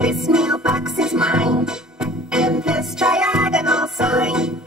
This mailbox is mine, and this triagonal sign.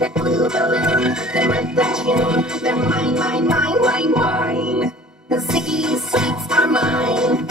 That blue balloon, the red the tune, they're mine, mine, mine, mine, mine. The Ziggy sweets are mine,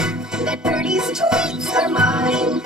the Birdie's tweets are mine.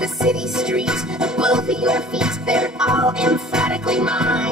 The city streets, of your feet, they're all emphatically mine.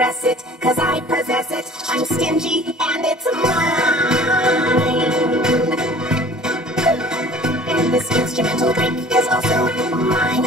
Caress it, cause I possess it. I'm stingy, and it's mine. And this instrumental break is also mine.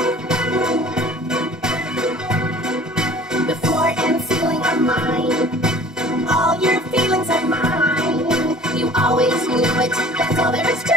The floor and ceiling are mine. All your feelings are mine. You always knew it, that's all there is to